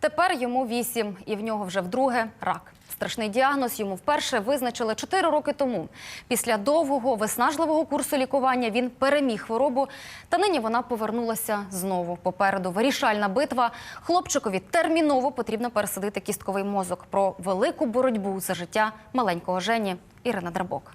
Тепер йому вісім, і в нього вже вдруге рак. Страшний діагноз йому вперше визначили 4 роки тому. Після довгого виснажливого курсу лікування він переміг хворобу, та нині вона повернулася знову. Попереду вирішальна битва. Хлопчикові терміново потрібно пересадити кістковий мозок. Про велику боротьбу за життя маленького Жені Ірина Драбок.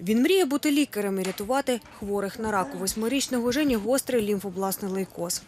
Він мріє бути лікарем і рятувати хворих на рак. У восьмирічного Жені гострий лімфобласний лейкоз.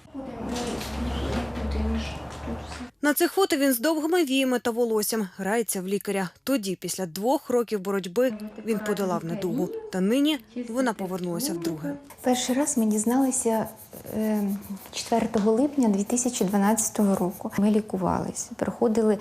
На цих фото він з довгими віями та волоссям грається в лікаря. Тоді, після двох років боротьби, він подолав недугу. Та нині вона повернулася вдруге. Перший раз ми дізналися е, 4 липня 2012 року. Ми лікувалися, проходили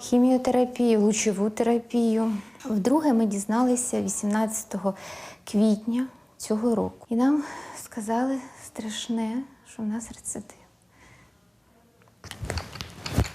хіміотерапію, лучову терапію. Вдруге ми дізналися 18 квітня цього року. І нам сказали страшне, що в нас рецидив.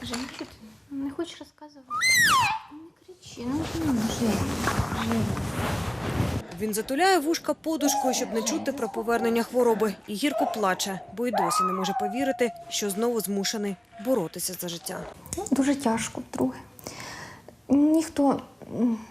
Женя, що ти не хочеш розказувати? Ну, Не кричи, ну, ну Женя, Женя. Він затуляє вушка подушкою, щоб не чути про повернення хвороби. І гірко плаче, бо й досі не може повірити, що знову змушений боротися за життя. Дуже тяжко, друге. Ніхто,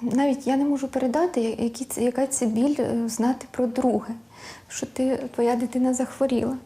навіть я не можу передати, які це, яка це біль е, знати про друге, що ти, твоя дитина захворіла.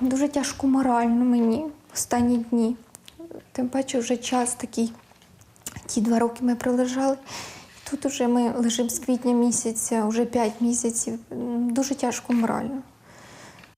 Дуже тяжко морально мені останні дні. Тим паче вже час такий. Ті два роки ми пролежали. Тут уже ми лежимо з квітня місяця, вже п'ять місяців. Дуже тяжко морально.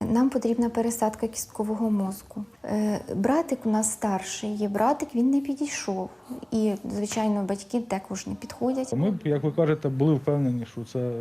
Нам потрібна пересадка кісткового мозку. Е, Братик у нас старший є. Братик він не підійшов. І, звичайно, батьки також не підходять. Ми, як ви кажете, були впевнені, що це,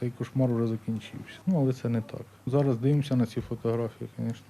цей кошмар вже закінчився. Ну, але це не так. Зараз дивимося на ці фотографії, звісно.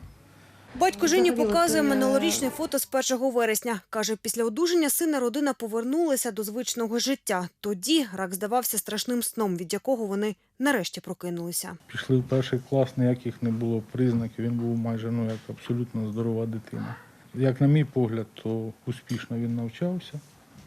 Батько Жені показує минулорічне фото з 1 вересня. Каже, після одужання сина родина повернулася до звичного життя. Тоді рак здавався страшним сном, від якого вони нарешті прокинулися. Пішли в перший клас, ніяких не було признаків. Він був майже ну, як абсолютно здорова дитина. Як на мій погляд, то успішно він навчався,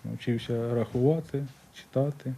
навчився рахувати, читати.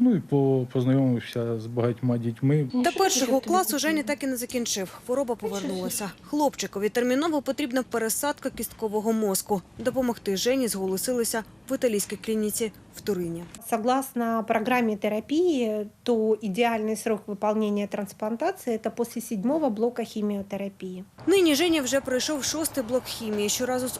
Ну і по- познайомився з багатьма дітьми. До першого класу Женя так і не закінчив. Хвороба повернулася. Хлопчикові терміново потрібна пересадка кісткового мозку. Допомогти Жені зголосилися в італійській клініці в Турині. Согласно программе терапии, то идеальный срок выполнения трансплантации – это после седьмого блока химиотерапии. Нині Женя вже пройшов шостий блок хімії. Щоразу з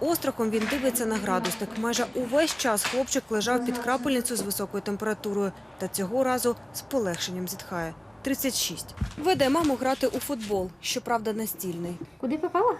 острахом він дивиться на градусник. Майже увесь час хлопчик лежав під крапельницю з високою температурою. Та цього разу з полегшенням зітхає. 36. Веде маму грати у футбол, щоправда, настільний. Куди попала?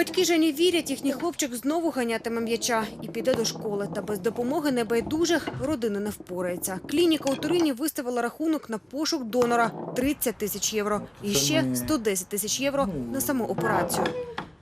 Батьки Жені вірять, їхній хлопчик знову ганятиме м'яча і піде до школи. Та без допомоги небайдужих родина не впорається. Клініка у Турині виставила рахунок на пошук донора 30 тисяч євро і ще 110 тисяч євро на саму операцію.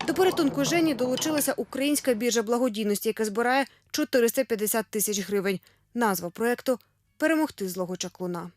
До порятунку Жені долучилася українська біржа благодійності, яка збирає 450 тисяч гривень. Назва проекту Перемогти злого чаклуна.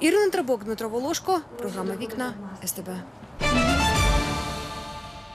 Ірина Трабок, Дмитро Волошко, програма Вікна СТБ.